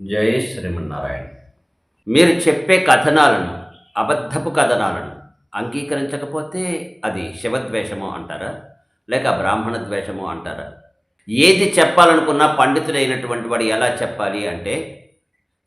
జై శ్రీమన్నారాయణ. మీరు చెప్పే కథనాలను అబద్ధపు కథనాలను అంగీకరించకపోతే అది శివద్వేషము అంటారా? లేక బ్రాహ్మణ ద్వేషము అంటారా? ఏది చెప్పాలనుకున్నా పండితుడైనటువంటి వాడు ఎలా చెప్పాలి అంటే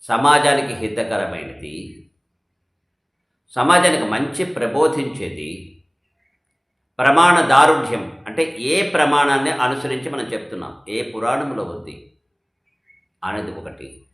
సమాజానికి హితకరమైనది సమాజానికి మంచి ప్రబోధించేది ప్రమాణ దారుఢ్యం అంటే ఏ ప్రమాణాన్ని అనుసరించి మనం చెప్తున్నాం. ఏ పురాణంలో ఉంది? అనేది ఒకటి.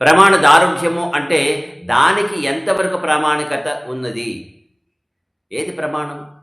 ప్రమాణ దారుఢ్యము అంటే దానికి ఎంతవరకు ప్రామాణికత ఉన్నది? ఏది ప్రమాణం?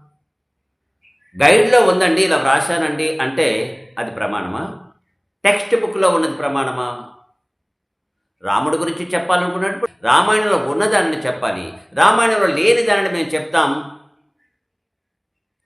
గైడ్లో ఉందండి ఇలా వ్రాశానండి అంటే అది ప్రమాణమా? టెక్స్ట్ బుక్లో ఉన్నది ప్రమాణమా? రాముడి గురించి చెప్పాలనుకున్నప్పుడు రామాయణంలో ఉన్నదాన్ని చెప్పాలి. రామాయణంలో లేని దానిని మేము చెప్తాం.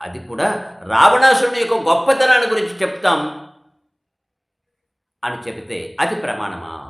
అది కూడా రావణాసురుని యొక్క గొప్పతనాన్ని గురించి చెప్తాం అని చెబితే అది ప్రమాణమా?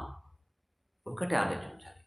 ఒకటి ఆలోచించాలి.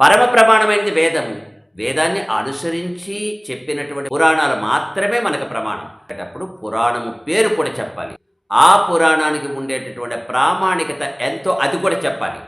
పరమ ప్రమాణమైనది వేదము. వేదాన్ని అనుసరించి చెప్పినటువంటి పురాణాలు మాత్రమే మనకు ప్రమాణం. అప్పుడు పురాణము పేరు కూడా చెప్పాలి. ఆ పురాణానికి ఉండేటటువంటి ప్రామాణికత ఎంతో అది కూడా చెప్పాలి.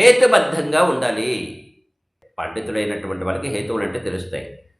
హేతుబద్ధంగా ఉండాలి. పండితులైనటువంటి వాళ్ళకి హేతువులు అంటే తెలుస్తాయి.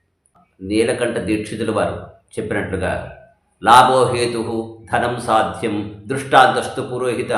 నీలకంఠ దీక్షితులు వారు చెప్పినట్లుగా లాభో హేతు ధనం సాధ్యం దృష్టాంతస్తు పురోహిత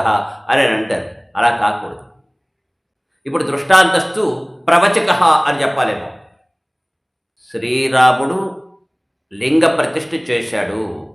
అని అంటారు. అలా కాకూడదు. ఇప్పుడు దృష్టాంతస్తు ప్రవచక అని చెప్పాలేమో. శ్రీరాముడు లింగ ప్రతిష్ఠ చేశాడు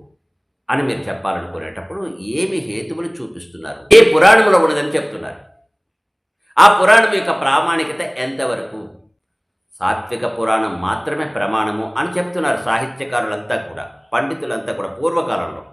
అని మీరు చెప్పాలనుకునేటప్పుడు ఏమి హేతువులు చూపిస్తున్నారు? ఏ పురాణంలో ఉన్నదని చెప్తున్నారు? ఆ పురాణం యొక్క ప్రామాణికత ఎంతవరకు? సాత్విక పురాణం మాత్రమే ప్రమాణము అని చెప్తున్నారు సాహిత్యకారులంతా కూడా పండితులంతా కూడా పూర్వకాలంలో.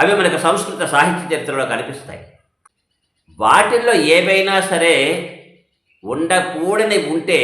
అవి మనకు సంస్కృత సాహిత్య చరిత్రలో కనిపిస్తాయి. వాటిల్లో ఏవైనా సరే ఉండకూడని ఉంటే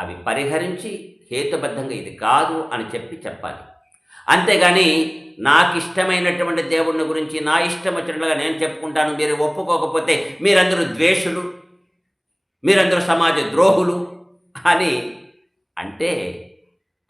అవి పరిహరించి హేతుబద్ధంగా ఇది కాదు అని చెప్పి చెప్పాలి. అంతేగాని నాకు ఇష్టమైనటువంటి దేవుడిని గురించి నా ఇష్టం వచ్చినట్లుగా నేను చెప్పుకుంటాను మీరు ఒప్పుకోకపోతే మీరందరూ ద్వేషులు. మీరందరూ సమాజ ద్రోహులు అని అంటే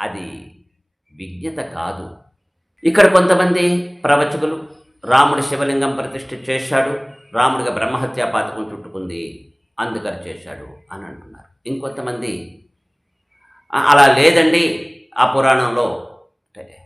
అది విజ్ఞత కాదు. ఇక్కడ కొంతమంది ప్రవచకులు రాముడు శివలింగం ప్రతిష్ఠ చేశాడు రాముడిగా బ్రహ్మహత్య పాతకం చుట్టుకుంది అందుకని చేశాడు అని అంటున్నారు. ఇంకొంతమంది అలా లేదండి ఆ పురాణంలో. అంటే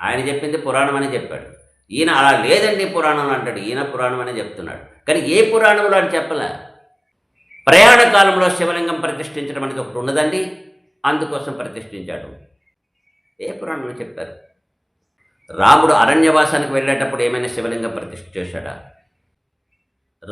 ఆయన చెప్పింది పురాణం అని చెప్పాడు. ఈయన అలా లేదండి పురాణం అంటాడు ఈయన పురాణం అని చెప్తున్నాడు. కానీ ఏ పురాణంలో అని చెప్పలే? ప్రయాణ కాలంలో శివలింగం ప్రతిష్ఠించడం అనేది ఒకటి ఉన్నదండి. అందుకోసం ప్రతిష్ఠించాడు. ఏ పురాణంలో చెప్పారు? రాముడు అరణ్యవాసానికి వెళ్ళేటప్పుడు ఏమైనా శివలింగం ప్రతిష్ఠ చేశాడా?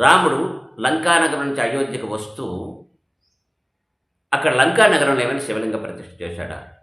రాముడు లంకానగరం నుంచి అయోధ్యకు వస్తూ అక్కడ లంకానగరంలో ఏమైనా శివలింగ ప్రతిష్ఠ చేశాడా?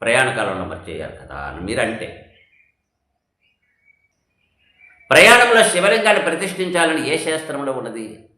ప్రయాణ కాలంలో మరి చేయాలి కదా అని మీరంటే. ప్రయాణంలో శివలింగాన్ని ప్రతిష్ఠించాలని ఏ శాస్త్రంలో ఉన్నది?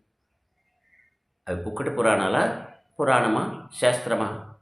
అవి పుక్కటి పురాణాల? పురాణమా? శాస్త్రమా?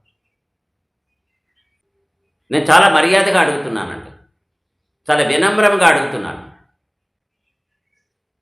నేను చాలా మర్యాదగా అడుగుతున్నానండి. చాలా వినమ్రంగా అడుగుతున్నాను.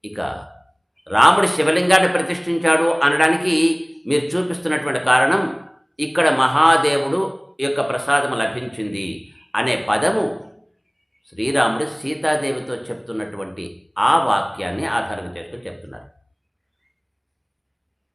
ఇక రాముడు శివలింగాన్ని ప్రతిష్ఠించాడు అనడానికి మీరు చూపిస్తున్నటువంటి కారణం ఇక్కడ మహాదేవుడు యొక్క ప్రసాదం లభించింది అనే పదము శ్రీరాముడు సీతాదేవితో చెప్తున్నటువంటి ఆ వాక్యాన్ని ఆధారంగా చేసుకుని చెప్తున్నారు.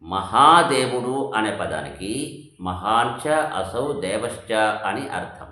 మహాదేవుడు అనే పదానికి మహాంచ అసౌ దేవశ్చ అని అర్థం.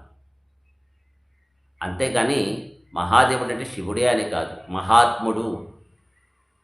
అంతేగాని మహాదేవుడు అంటే శివుడే అని కాదు మహాత్ముడు.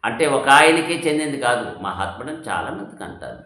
అంటే ఒక ఆయనకే చెందింది కాదు మహాత్ముడు అని చాలామందికి అంటారు.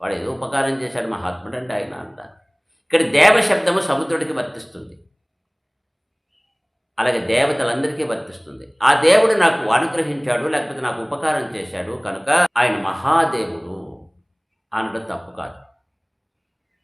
వాడు ఏదో ఉపకారం చేశాడు మహాత్ముడు అంటే ఆయన అంటారు. ఇక్కడ దేవ శబ్దము సముద్రుడికి వర్తిస్తుంది. అలాగే దేవతలందరికీ వర్తిస్తుంది. ఆ దేవుడు నాకు అనుగ్రహించాడు లేకపోతే నాకు ఉపకారం చేశాడు కనుక ఆయన మహాదేవుడు అనడం తప్పు కాదు.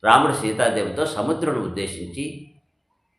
రాముడు సీతాదేవితో సముద్రుని ఉద్దేశించి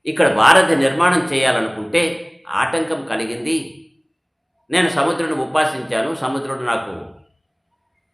ఇక్కడ భారత నిర్మాణం చేయాలనుకుంటే ఆటంకం కలిగింది. నేను సముద్రుని ఉపాసించాను సముద్రుడు నాకు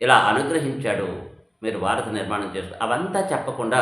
ఇలా అనుగ్రహించాడు మీరు భారత నిర్మాణం చేస్తారు. అవంతా చెప్పకుండా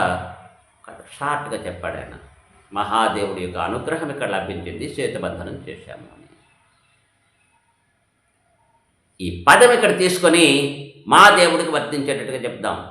షార్ట్గా చెప్పాడు ఆయన. మహాదేవుడి యొక్క అనుగ్రహం ఇక్కడ లభించింది శ్వేతబంధనం చేశాము. అని ఈ పదం ఇక్కడ తీసుకొని మా దేవుడికి వర్తించేటట్టుగా చెప్దాం.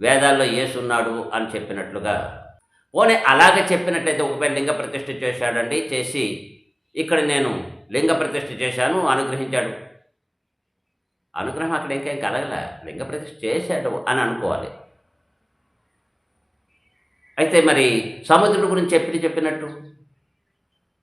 వేదాల్లో ఏసున్నాడు అని చెప్పినట్లుగా. పోనీ అలాగే చెప్పినట్లయితే ఒకవేళ లింగ ప్రతిష్ఠ చేశాడండి చేసి ఇక్కడ నేను లింగ ప్రతిష్ఠ చేశాను అనుగ్రహించాడు. అనుగ్రహం అక్కడ ఇంకేం కలగల లింగ ప్రతిష్ఠ చేశాడు అని అనుకోవాలి. అయితే మరి సముద్రుడి గురించి చెప్పింది చెప్పినట్టు?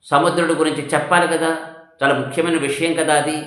సముద్రుడి గురించి చెప్పాలి కదా? చాలా ముఖ్యమైన విషయం కదా అది.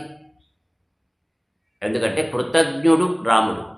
ఎందుకంటే కృతజ్ఞుడు రాముడు.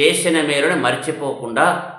చేసిన మేలును మర్చిపోకుండా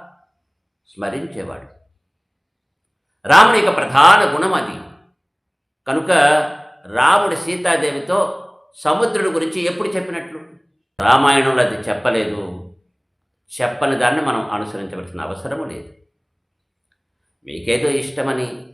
స్మరించేవాడు. రాముని యొక్క ప్రధాన గుణం అది. కనుక రాముడు సీతాదేవితో సముద్రుడి గురించి ఎప్పుడు చెప్పినట్లు? రామాయణంలో అది చెప్పలేదు. చెప్పని దాన్ని మనం అనుసరించవలసిన అవసరము లేదు. మీకేదో ఇష్టమని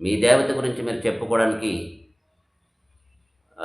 మీ దేవత గురించి మీరు చెప్పుకోవడానికి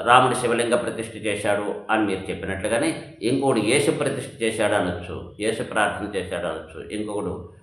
రాముడు శివలింగ ప్రతిష్ఠ చేశాడు అని మీరు చెప్పినట్లుగానే ఇంకొకడు యేసు ప్రతిష్ఠ చేశాడు అనొచ్చు యేసు ప్రార్థన చేశాడు అనొచ్చు ఇంకొకడు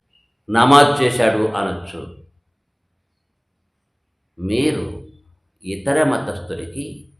నమాజ్ చేశాడు అనొచ్చు. మీరు ఇతర మతస్థులకి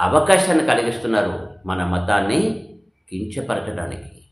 అవకాశాన్ని కలిగిస్తున్నారు మన మతాన్ని కించపరచడానికి.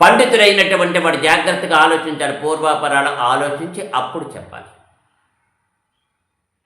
పండితుడైనటువంటి వాడు జాగ్రత్తగా ఆలోచించాలి పూర్వాపరాలు ఆలోచించి అప్పుడు చెప్పాలి.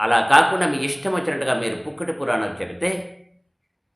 అలా కాకుండా మీ ఇష్టం వచ్చినట్టుగా మీరు పుక్కటి పురాణం చెబితే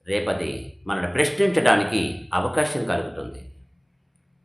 రేపది మనల్ని ప్రశ్నించడానికి అవకాశం కలుగుతుంది.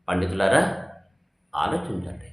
పండితులారా ఆలోచించండి.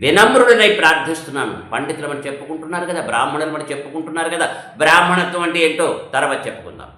వినమ్రుడినై ప్రార్థిస్తున్నాను. పండితులు మనం చెప్పుకుంటున్నారు కదా బ్రాహ్మణులు మనం చెప్పుకుంటున్నారు కదా బ్రాహ్మణత్వం అంటే ఏంటో తర్వాత చెప్పుకుందాం.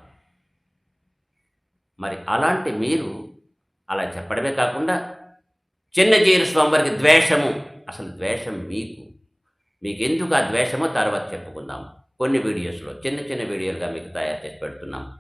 మరి అలాంటి మీరు అలా చెప్పడమే కాకుండా చిన్న జీరు స్వామివారికి ద్వేషము. అసలు ద్వేషం మీకు. మీకు ఎందుకు ఆ ద్వేషమో తర్వాత చెప్పుకుందాం. కొన్ని వీడియోస్లో చిన్న చిన్న వీడియోలుగా మీకు తయారు చేసి పెడుతున్నాం.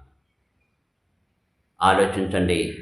ఆలోచించండి.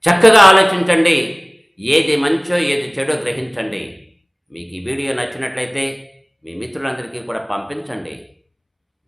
చక్కగా ఆలోచించండి. ఏది మంచో ఏది చెడో గ్రహించండి. మీకు ఈ వీడియో నచ్చినట్లయితే మీ మిత్రులందరికీ కూడా పంపించండి.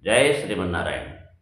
జై శ్రీమన్నారాయణ.